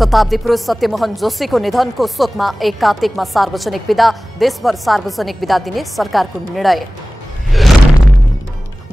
शताब्दी पुरुष सत्यमोहन जोशीको निधनको शोकमा एक कार्तिकमा सार्वजनिक विदा देशभर सार्वजनिक विदा दिने सरकारको निर्णय।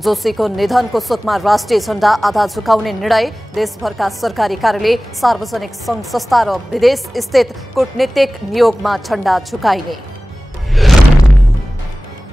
जोशीको निधनको शोकमा राष्ट्रिय झण्डा आधा झुकाउने निर्णय देशभरका सरकारी कार्यालय सार्वजनिक सङ्घ संस्था र विदेश स्थित कूटनीतिक नियोगमा झण्डा झुकाइने।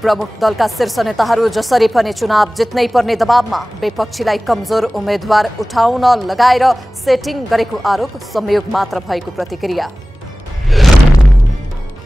प्रमुख दलका शीर्ष नेताहरू जसरी पनि चुनाव जित्नै पर्ने दबावमा विपक्षीलाई कमजोर उम्मेद्वार उठाउन लगाएर सेटिङ गरेको आरोप संयोग मात्र भएको प्रतिक्रिया।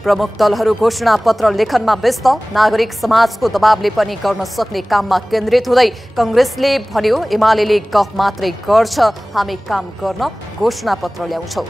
प्रमुख दलहरू घोषणा पत्र लेखनमा व्यस्त नागरिक समाजको दबावले पनि गर्न सक्ने काममा केन्द्रित हुँदै कङ्ग्रेसले भन्यो एमाले गफ मात्रै गर्छ। हामी काम गर्न घोषणा पत्र ल्याउँछौ।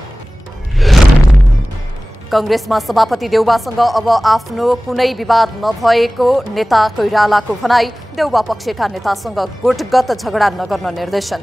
कङ्ग्रेसमा सभापति देउबासँग अब आफ्नो कुनै विवाद नभएको नेता कोइरालाको भनाई देउबा पक्षका नेतासँग गुटगत झगडा नगर्न निर्देशन।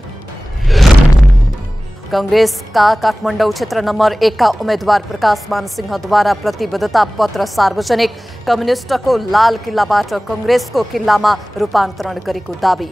कङ्ग्रेसका काठमाडौँ क्षेत्र नम्बर एकका उम्मेद्वार प्रकाशमान सिंहद्वारा प्रतिबद्धता पत्र सार्वजनिक कम्युनिष्टको लाल किल्लाबाट कङ्ग्रेसको किल्लामा रूपान्तरण गरेको दावी।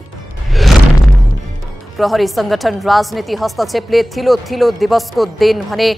प्रहरी संगठन राजनीति हस्तक्षेपले थिलो थिलो दिवसको दिन भने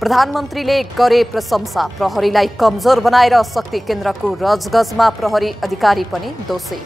प्रधानमन्त्रीले गरे प्रशंसा। प्रहरीलाई कमजोर बनाएर शक्ति केन्द्रको रजगजमा प्रहरी अधिकारी पनि दोषी।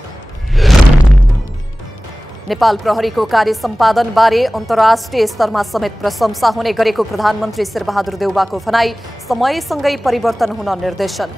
नेपाल प्रहरीको कार्य सम्पादनबारे अन्तर्राष्ट्रिय स्तरमा समेत प्रशंसा हुने गरेको प्रधानमन्त्री शेरबहादुर देउबाको भनाई समयसँगै परिवर्तन हुन निर्देशन।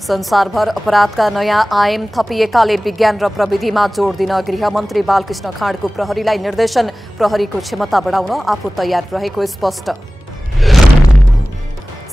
संसारभर अपराधका नयाँ आयाम थपिएकाले विज्ञान र प्रविधिमा जोड दिन गृहमन्त्री बालकृष्ण खाँडको प्रहरीलाई निर्देशन प्रहरीको क्षमता बढाउन आफू तयार रहेको स्पष्ट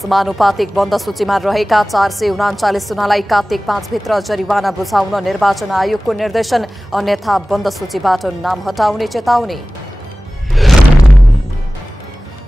समानुपातिक बन्द सूचीमा रहेका चार सय उनाचालिस जनालाई कार्तिक पाँचभित्र जरिवाना बुझाउन निर्वाचन आयोगको निर्देशन अन्यथा बन्द सूचीबाट नाम हटाउने चेतावनी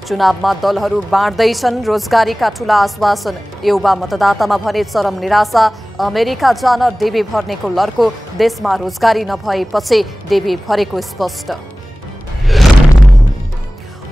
चुनावमा दलहरू बाँड्दैछन्। रोजगारीका ठूला आश्वासन। युवा मतदातामा भने चरम निराशा। अमेरिका जान डेबी भर्नेको लर्को देशमा रोजगारी नभएपछि डेबी भरेको स्पष्ट।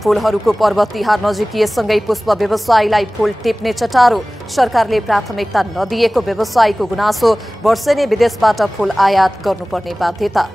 फूलहरूको पर्व तिहार नजिकिएसँगै पुष्प व्यवसायीलाई फूल टिप्ने चटारो। सरकारले प्राथमिकता नदिएको व्यवसायीको गुनासो। वर्षेनी विदेशबाट फूल आयात गर्नुपर्ने बाध्यता।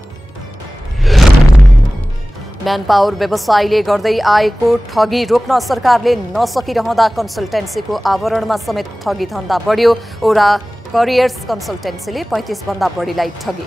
म्यान पावर व्यवसायीले गर्दै आएको ठगी रोक्न सरकारले नसकिरहँदा कन्सल्टेन्सीको आवरणमा समेत ठगी धन्दा बढ्यो। ओरा करियर्स कन्सल्टेन्सीले पैँतिसभन्दा बढीलाई ठगी।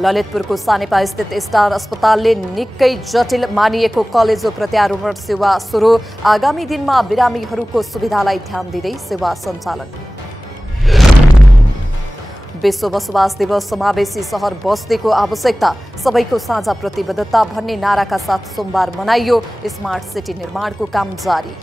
ललितपुरको सानेपा स्थित स्टार अस्पतालले निकै जटिल मानिएको कलेजो प्रत्यारोपण सेवा सुरु। आगामी दिनमा बिरामीहरूको सुविधालाई ध्यान दिँदै सेवा सञ्चालन। विश्व बसोबास दिवस समावेशी सहर बस्तीको आवश्यकता। सबैको साझा प्रतिबद्धता भन्ने नाराका साथ सोमबार मनाइयो। स्मार्ट सिटी निर्माणको काम जारी।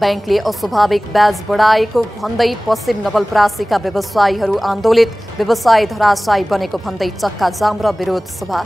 ब्याङ्कले अस्वाभाविक ब्याज बढाएको भन्दै पश्चिम नवलपरासीका व्यवसायीहरू आन्दोलित। व्यवसाय धराशायी बनेको भन्दै चक्का जाम र विरोध सभा।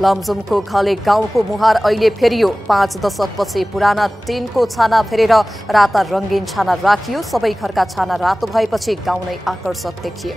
लमजुमको घले गाउँको मुहार अहिले फेरियो। पाँच दशकपछि पुराना टिनको छाना फेरेर राता रङ्गीन छाना राखियो। सबै घरका छाना रातो भएपछि गाउँ नै आकर्षक देखियो।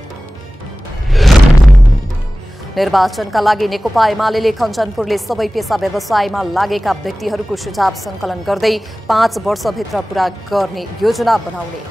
निर्वाचनका लागि नेकपा एमाले कञ्चनपुरले सबै पेसा व्यवसायमा लागेका व्यक्तिहरूको सुझाव सङ्कलन गर्दै पाँच वर्षभित्र पूरा गर्ने योजना बनाउने।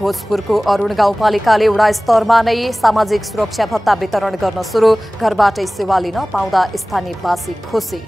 भोजपुरको अरूण गाउँपालिकाले वडा स्तरमा नै सामाजिक सुरक्षा भत्ता वितरण गर्न सुरु घरबाटै सेवा लिन पाउँदा स्थानीयवासी खुसी।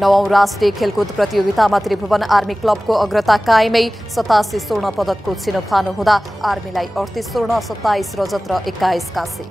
नवौं राष्ट्रिय खेलकुद प्रतियोगितामा त्रिभुवन आर्मी क्लबको अग्रता कायमै सतासी स्वर्ण पदकको छिनोफानो हुँदा आर्मीलाई अडतिस स्वर्ण सत्ताइस रजत र एक्काइस काँसी।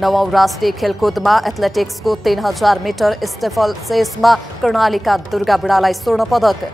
नवौं राष्ट्रिय खेलकुदमा एथलेटिक्सको तीन हजार मिटर स्टेफल चेसमा कर्णालीका दुर्गा बुढालाई स्वर्ण पदक।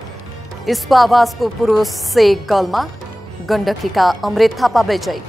इस्को आवाजको पुरुष से गलमा गण्डकीका अमृत थापा विजयी।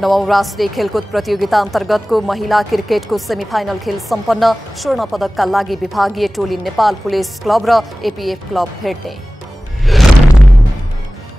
नवौं राष्ट्रिय खेलकुद प्रतियोगिता अन्तर्गतको महिला क्रिकेटको सेमिफाइनल खेल सम्पन्न स्वर्ण पदकका लागि विभागीय टोली नेपाल पुलिस क्लब र एपिएफ क्लब भेट्ने।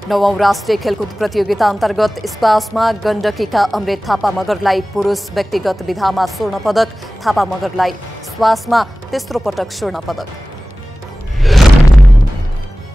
नवौं राष्ट्रिय खेलकुद प्रतियोगिता अन्तर्गत स्क्वासमा गण्डकीका अमृत थापा मगरलाई पुरुष व्यक्तिगत विधामा स्वर्ण पदक थापा मगरलाई स्वासमा तेस्रो पटक स्वर्ण पदक।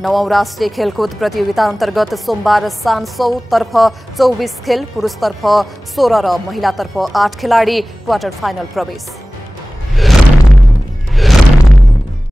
नवौं राष्ट्रिय खेलकुद प्रतियोगिता अन्तर्गत सोमबार सानसौतर्फ चौबिस खेल पुरुषतर्फ सोह्र र महिलातर्फ आठ खेलाडी क्वार्टर फाइनल प्रवेश।